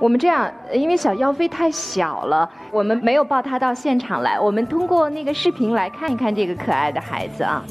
我们这样，因为小妖妃太小了，我们没有抱她到现场来，我们通过那个视频来看一看这个可爱的孩子啊。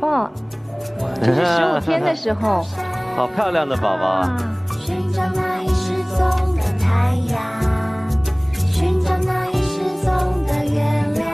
哦，这是十五天的时候。好漂亮的宝宝啊！寻找那已失踪的太阳，寻找那已失踪的月亮，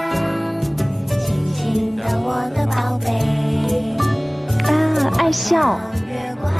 轻轻的我的宝贝。啊，爱笑，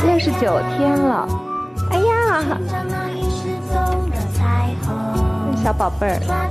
六十九天了。小宝贝儿。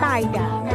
大一点。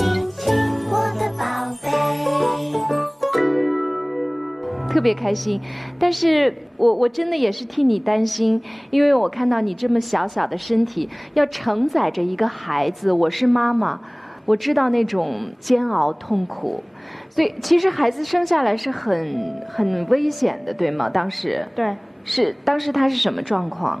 特别开心，但是我我真的也是替你担心，因为我看到你这么小小的身体，要承载着一个孩子。我是妈妈，我知道那种煎熬痛苦，所以其实孩子生下来是很很危险的，对吗？当时对，是当时他是什么状况？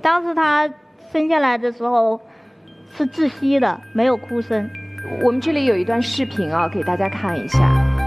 当时他生下来的时候。是窒息的，没有哭声。我们这里有一段视频啊，给大家看一下。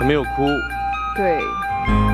他没有哭。对。